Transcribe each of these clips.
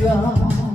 Mira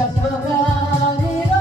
잡고 가리라.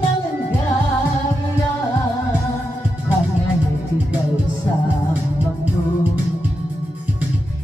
나는 가리라. 광야의 뜨거운 사막도.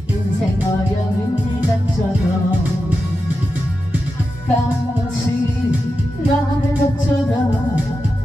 인생 어려운 일같처럼 가끔씩 나를 어쩌다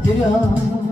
두려워